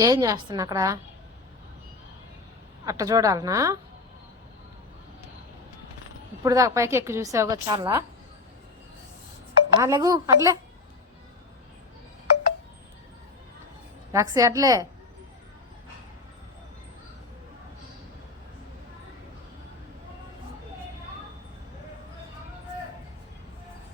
ఏం చేస్తున్నా అక్కడ? అట్ట చూడాలనా? ఇప్పుడు దాకా పైకి ఎక్కి చూసావుగా చాలా ఆ, లేగు అట్లే. రక్సి అట్లే.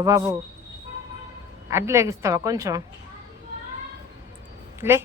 బాబు అడ్లేగిస్తావా కొంచెం? లే.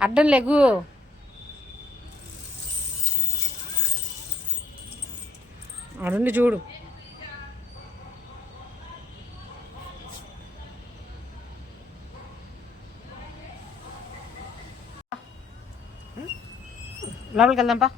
అడ్డం లేగు. అడుండి చూడు. లోపలికి వెళ్దాంపా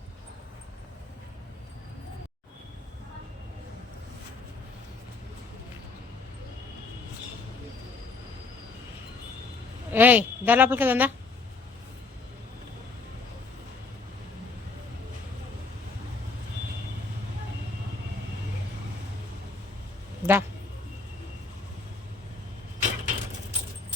ఏయ్ దా లోపలికి వెళ్దా దా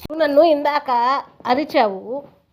నువ్వు నన్ను ఇందాక అరిచావు.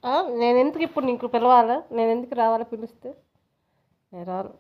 ఆ? నేను ఎందుకు ఇప్పుడు నీకు పిలవాలా? నేను ఎందుకు రావాలా పిలిస్తే? నేను రాను.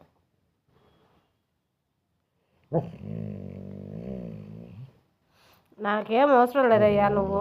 నాకేం అవసరం లేదయ్యా నువ్వు.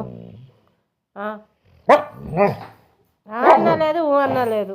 అన్నా లేదు ఊ అన్నా లేదు.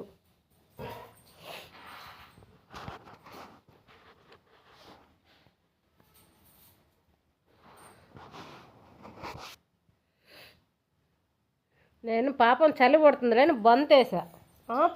నేను పాపం చలి పడుతుంది నేను బంతేసా.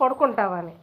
పడుకుంటావని.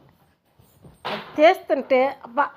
అది చేస్తుంటే అబ్బా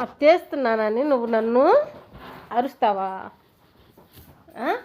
అది చేస్తున్నానని నువ్వు నన్ను అరుస్తావా? ఆ?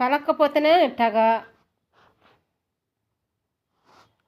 పలక్కపోతేనే ఇట్టగా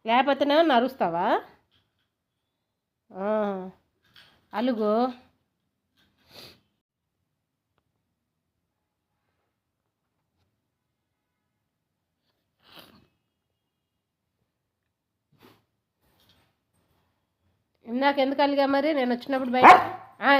లేకపోతేనే నన్ను అరుస్తావా? అలుగు. ఇందాక ఎందుకు అలిగా మరి? నేను వచ్చినప్పుడు బయట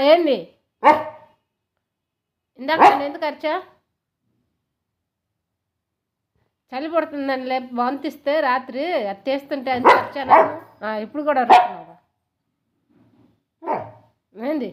ఏంది? ఇందాక నేను ఎందుకు అరిచా? చలి పడుతుందని లే వంతిస్తే రాత్రి అది చేస్తుంటే ఎందుకు అరిచాను ఇప్పుడు కూడా అరుస్తున్నావా? ఏంది?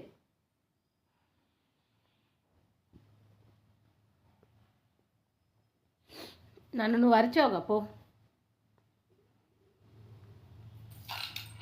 నన్ను నువ్వు అరిచావుగా పో.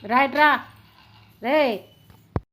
రైట్ రా. రే